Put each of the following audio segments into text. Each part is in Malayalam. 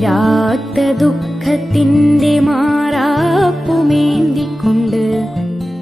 തീരാത്ത ദുഃഖത്തിന്റെ മാറാപ്പുമേന്തിക്കൊണ്ട്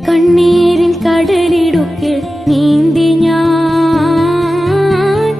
കണ്ണീരിൽ കടലിടുക്കിൽ നീന്തി ഞാൻ.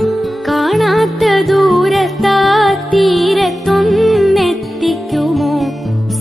ദൂരത്താ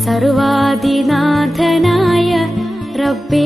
സർവാദിനാഥനായ റബ്ബേ.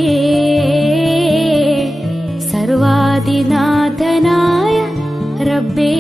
സർവാദിനാഥനായ റബ്ബേ.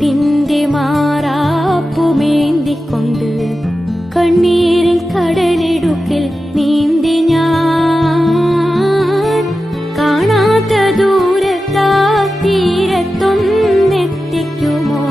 ദുഃഖത്തിന്റെ മാറാപ്പുമേന്തിക്കൊണ്ട് കണ്ണീരിൽ കടലിടുക്കിൽ നീന്തി ഞാൻ. കാണാത്ത ദൂരത്താ തീരത്തൊന്നെത്തിക്കുമോ?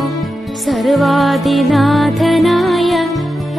സർവാദിനാഥനായ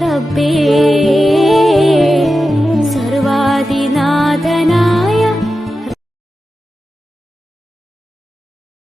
റബ്ബേ.